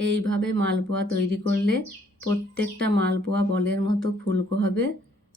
এইভাবে মালপোয়া তৈরি করলে প্রত্যেকটা মালপোয়া বলের মতো ফুলকো হবে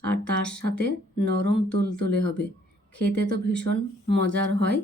আর তার সাথে নরম তুলতুলে হবে। খেতে তো ভীষণ মজার হয়।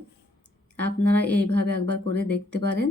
আপনারা এইভাবে একবার করে দেখতে পারেন।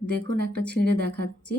দেখুন, একটা ছিঁড়ে দেখাচ্ছি।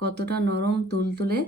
কতটা নরম তুলতুলে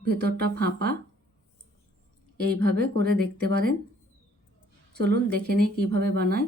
ভেতরটা ফাঁপা। এইভাবে করে দেখতে পারেন। চলুন দেখে নিই কীভাবে বানাই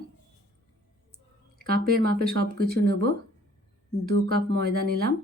কাপের মাপে সব কিছু নেব। দু কাপ ময়দা নিলাম,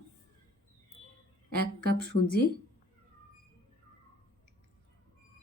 এক কাপ সুজি,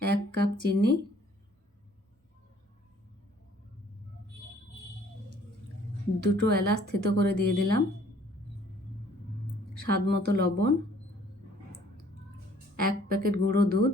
এক কাপ চিনি, দুটো এলাচ থেতো করে দিয়ে দিলাম, স্বাদ মতো লবণ, এক প্যাকেট গুঁড়ো দুধ,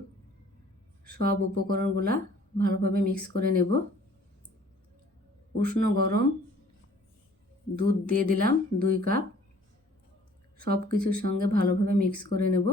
সব উপকরণগুলা ভালোভাবে মিক্স করে নেব। উষ্ণ গরম দুধ দিয়ে দিলাম দুই কাপ। সব কিছুর সঙ্গে ভালোভাবে মিক্স করে নেব।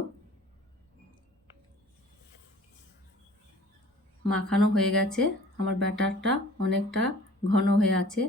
মাখানো হয়ে গেছে। আমার ব্যাটারটা অনেকটা ঘন হয়ে আছে।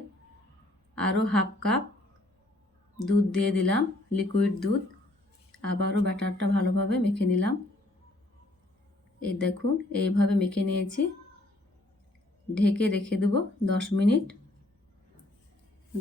আরও হাফ কাপ দুধ দিয়ে দিলাম, লিকুইড দুধ। আবারও ব্যাটারটা ভালোভাবে মেখে নিলাম। এই দেখুন, এইভাবে মেখে নিয়েছি। ঢেকে রেখে দেবো দশ মিনিট।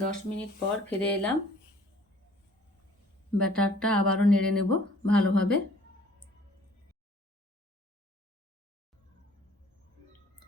দশ মিনিট পর ফিরে এলাম। ব্যাটারটা আবারও নেড়ে নেব ভালোভাবে।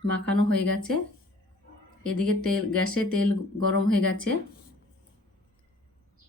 মাখানো হয়ে গেছে। এদিকে তেল, গ্যাসে তেল গরম হয়ে গেছে।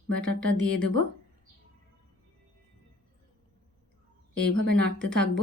ব্যাটারটা দিয়ে দেব। এইভাবে নাড়তে থাকব,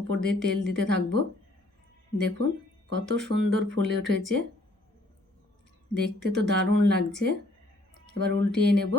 ওপর দিয়ে তেল দিতে থাকব। দেখুন কত সুন্দর ফুলে উঠেছে। দেখতে তো দারুণ লাগছে। এবার উল্টিয়ে নেব।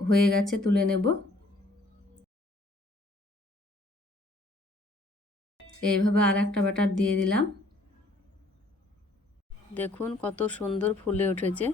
হয়ে গেছে, তুলে নেব। এইভাবে আর একটা ব্যাটার দিয়ে দিলাম। দেখুন কত সুন্দর ফুলে উঠেছে।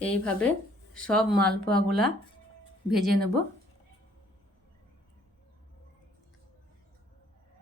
এইভাবে সব মালপোয়াগুলা ভেজে নেব।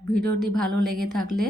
ভিডিওটি ভালো লেগে থাকলে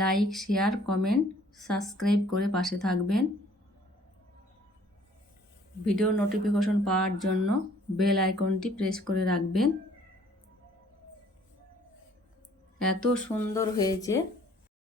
লাইক, শেয়ার, কমেন্ট, সাবস্ক্রাইব করে পাশে থাকবেন। ভিডিও নোটিফিকেশন পাওয়ার জন্য বেল আইকনটি প্রেস করে রাখবেন। এত সুন্দর হয়েছে।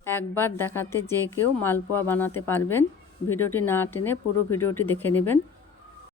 একবার দেখাতে যে কেউ মালপোয়া বানাতে পারবেন। ভিডিওটি না টেনে পুরো ভিডিওটি দেখে নেবেন।